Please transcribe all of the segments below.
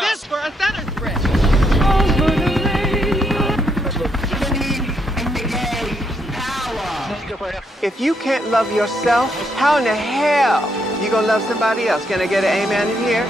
this for a center spread. If you can't love yourself, how in the hell you gonna love somebody else? Can I get an amen in here?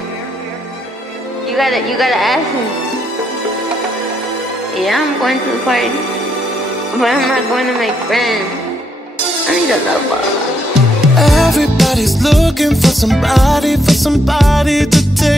You gotta, you gotta ask him. Yeah, I'm going to the party, but I'm not going to make friends. I need a love lover. Everybody's looking for somebody, for somebody to take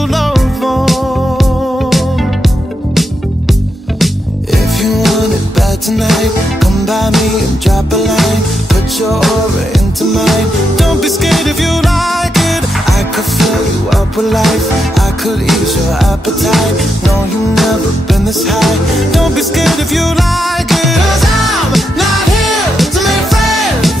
drop a line. Put your aura into mine. Don't be scared if you like it. I could fill you up with life. I could ease your appetite. No, you've never been this high. Don't be scared if you like it. Cause I'm not here to make friends.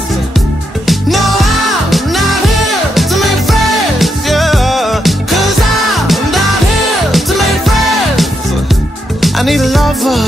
No, I'm not here to make friends. Yeah. Cause I'm not here to make friends. I need a lover.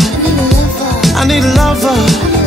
I need a lover.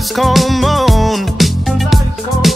Lights come on.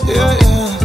Yeah, yeah.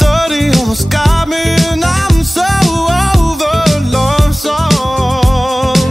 30 almost got me, and I'm so over love songs.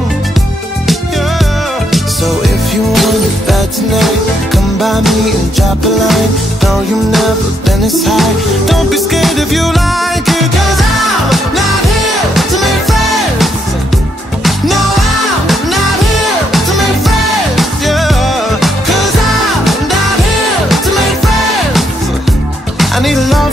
Yeah. So if you want it bad tonight, come by me and drop a line. No, you've never been this high. Don't be scared if you like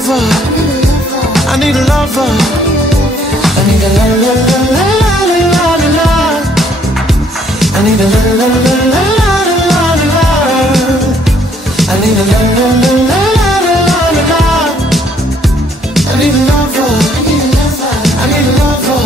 lover. I need a lover. I need a la la la la la la la. I need a la la la la la la la. I need a la la la la la la la. I need a lover. I need a lover.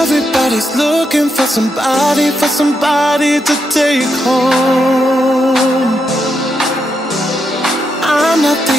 Everybody's looking for somebody, for somebody to take home.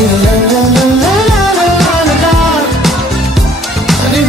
I need a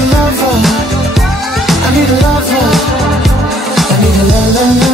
lover. I need a lover. I need a lover.